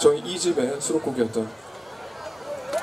저희 2집의 수록곡이었던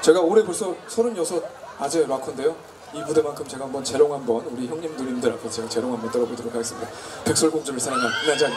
제가 올해 벌써 36 아재 락커인데요. 이 무대만큼 제가 한번 재롱 한번 우리 형님 누님들 앞에서 제가 재롱 한번 떨어보도록 하겠습니다. 백설공주를 사랑한 나자리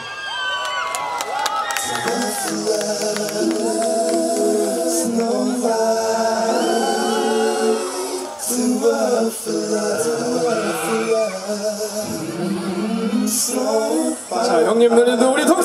자 형님 누님들 우리 동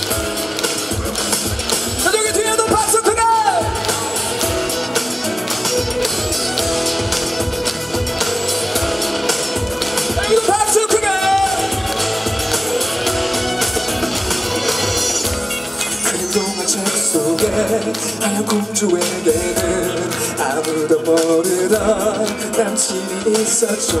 속에 하얀 공주에게는 아무도 모르던 남친이 있었죠.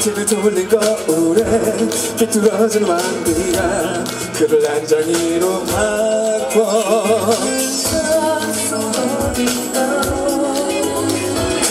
팀을 돌린 거울에 비뚤어진 왕비가 그를 안장이로 바꿔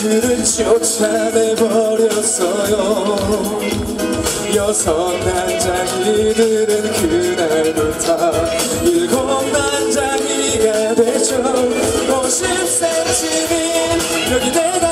그를 쫓아내버렸어요. 여섯 난장이들은 그날부터 일곱 난장 50cm는 여기 내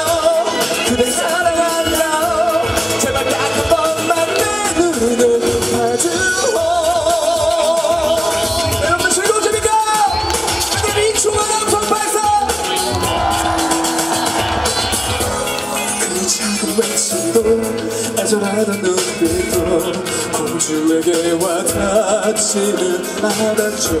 애절하던 눈빛도 공주에게 와닿지는 않았죠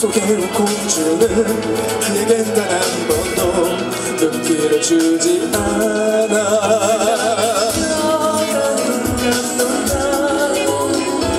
온 공주는 그에겐 단 한 번도 눈길을 주지 않아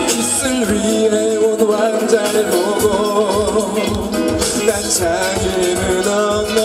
키스를 위해 온 왕자를 보고 난 장인은 엉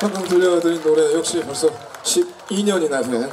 방금 들려드린 노래 역시 벌써 12년이나 된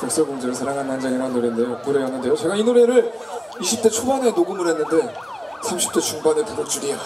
백설공주를 사랑한 난장이라는 노래인데요. 노래였는데요. 제가 이 노래를 20대 초반에 녹음을 했는데 30대 중반에 부를 줄이야.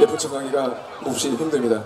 예쁜 척하기가 몹시 힘듭니다